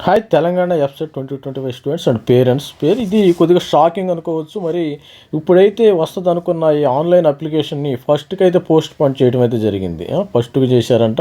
Hi Telangana EAPCET twenty twenty five students and parents పేరు ఇది కొద్దిగా షాకింగ్ అనుకోవచ్చు. మరి ఇప్పుడైతే వస్తుంది అనుకున్న ఈ ఆన్లైన్ అప్లికేషన్ని ఫస్ట్కి అయితే పోస్ట్ పోన్ చేయడం అయితే జరిగింది. ఫస్ట్కి చేశారంట.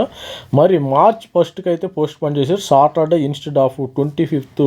మరి మార్చ్ ఫస్ట్కి అయితే పోస్ట్ పోన్ చేశారు. Saturday instead of twenty fifth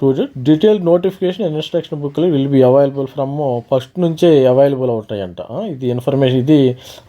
to detail notification instruction బుక్లు will be available from first నుంచే అవైలబుల్ అవుతాయంట. ఇది ఇన్ఫర్మేషన్ ఇది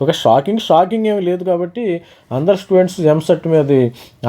ఒక షాకింగ్ షాకింగ్ ఏమి లేదు కాబట్టి అందరు స్టూడెంట్స్ ఎంసెట్ మీద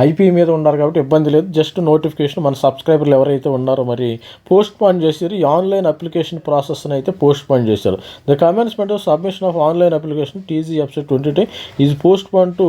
ఐపీ మీద ఉన్నారు కాబట్టి ఇబ్బంది లేదు. జస్ట్ నోటిఫికేషన్ మన సబ్స్క్రైబర్లు ఎవరైతే ఉన్నారో మరి పోస్ట్ పోన్ చేశారు. ఈ ఆన్లైన్ అప్లికేషన్ ప్రాసెస్ని అయితే పోస్ట్ పోన్ చేశారు the commencement of submission of online application TG EAPCET twenty two is postpone to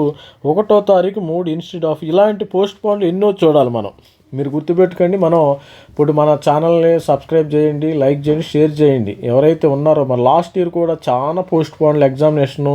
ఒకటో తారీఖు మూడు ఇన్స్టిట్యూట్ ఆఫ్ ఇలాంటి పోస్ట్ పోన్లు ఎన్నో చూడాలి మనం. మీరు గుర్తుపెట్టుకోండి మనం ఇప్పుడు మన ఛానల్ని సబ్స్క్రైబ్ చేయండి లైక్ చేయండి షేర్ చేయండి. ఎవరైతే ఉన్నారో మన లాస్ట్ ఇయర్ కూడా చాలా పోస్ట్ పోన్లు ఎగ్జామినేషను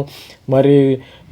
మరి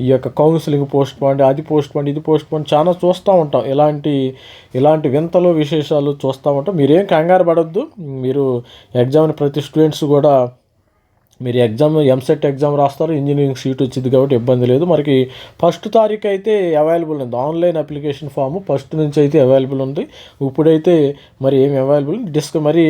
ఈ యొక్క కౌన్సిలింగ్ పోస్ట్ పోన్ అది పోస్ట్ పోన్ ఇది పోస్ట్ పోన్ చాలా చూస్తూ ఉంటాం. ఇలాంటి ఇలాంటి వింతలు విశేషాలు చూస్తూ ఉంటాం. మీరేం కంగారు పడద్దు. మీరు ఎగ్జామ్ని ప్రతి స్టూడెంట్స్ కూడా మీరు ఎగ్జామ్ ఎంసెట్ ఎగ్జామ్ రాస్తారు ఇంజనీరింగ్ సీట్ వచ్చింది కాబట్టి ఇబ్బంది లేదు. మనకి ఫస్ట్ తారీఖు అయితే అవైలబుల్ ఉంది. ఆన్లైన్ అప్లికేషన్ ఫామ్ ఫస్ట్ నుంచి అయితే అవైలబుల్ ఉంది. ఇప్పుడైతే మరి ఏమి అవైలబుల్ డిస్క్ మరి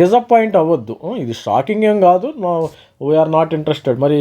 డిసప్పాయింట్ అవ్వద్దు. ఇది షాకింగ్ ఏం కాదు. వీఆర్ నాట్ ఇంట్రెస్టెడ్ మరి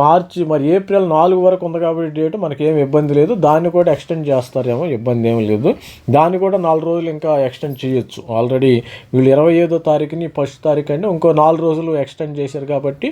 మార్చి మరి ఏప్రిల్ నాలుగు వరకు ఉంది కాబట్టి డేట్ మనకి ఏం ఇబ్బంది లేదు. దాన్ని కూడా ఎక్స్టెండ్ చేస్తారేమో ఇబ్బంది ఏం లేదు. దాన్ని కూడా నాలుగు రోజులు ఇంకా ఎక్స్టెండ్ చేయొచ్చు. ఆల్రెడీ వీళ్ళు ఇరవై ఐదో తారీఖుని ఫస్ట్ తారీఖు అంటే ఇంకో నాలుగు రోజులు ఎక్స్టెండ్ చేశారు కాబట్టి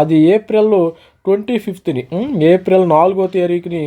అది ఏప్రిల్ ట్వంటీ ఫిఫ్త్ని ఏప్రిల్ నాలుగో తారీఖుని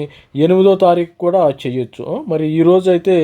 ఎనిమిదో తారీఖు కూడా చేయొచ్చు. మరి ఈరోజు అయితే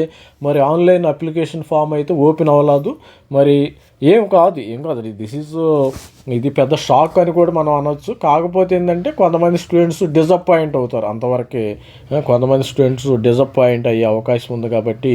మరి ఆన్లైన్ అప్లికేషన్ ఫామ్ అయితే ఓపెన్ అవ్వలేదు. మరి ఏం కాదు ఏం కాదు. దిస్ ఈజ్ ఇది పెద్ద షాక్ అని కూడా మనం అనొచ్చు. కాకపోతే ఏంటంటే కొంతమంది స్టూడెంట్స్ డిసప్పాయింట్ అవుతారు అంతవరకే. కొంతమంది స్టూడెంట్స్ డిసప్పాయింట్ అయ్యే అవకాశం ఉంది కాబట్టి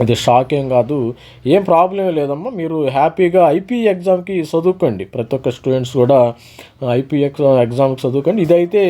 అది షాక్ ఏం కాదు. ఏం ప్రాబ్లం లేదమ్మా మీరు హ్యాపీగా ఐపీ ఎగ్జామ్కి చదువుకోండి. ప్రతి ఒక్క స్టూడెంట్స్ కూడా ఐపీ ఎగ్జామ్ ఎగ్జామ్కి చదువుకోండి. ఇదైతే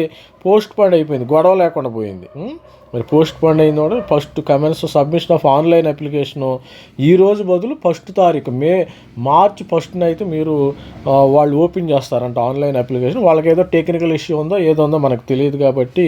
పోస్ట్ పోన్ అయిపోయింది గొడవ లేకుండా పోయింది. మరి పోస్ట్ పోన్ అయింది కూడా first comments submission of online application ఈ రోజు బదులు ఫస్ట్ తారీఖు మే మార్చ్ ఫస్ట్న అయితే మీరు వాళ్ళు ఓపెన్ చేస్తారంట ఆన్లైన్ అప్లికేషన్. వాళ్ళకి ఏదో టెక్నికల్ ఇష్యూ ఉందో ఏదో ఉందో మనకు తెలియదు కాబట్టి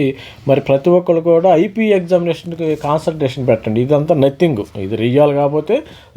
మరి ప్రతి ఒక్కరు కూడా ఐపీ ఎగ్జామినేషన్కి కాన్సన్ట్రేషన్ పెట్టండి. ఇదంతా నథింగ్. ఇది రియల్ కాకపోతే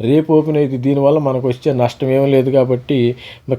రేపు ఓపెన్ అయితే దీనివల్ల మనకు వచ్చే నష్టం ఏమీ లేదు కాబట్టి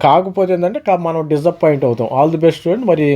కాకపోతే ఏంటంటే మనం డిసప్పాయింట్ అవుతాం. ఆల్ ది బెస్ట్ స్టూడెంట్ మరి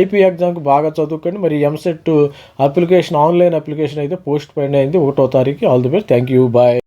ఐపీ ఎగ్జామ్కి బాగా చదువుకోండి. మరి ఎంసెట్ అప్లికేషన్ ఆన్లైన్ అప్లికేషన్ అయితే పోస్ట్ పైన అయింది. ఒకటో తారీఖు. All the best thank you bye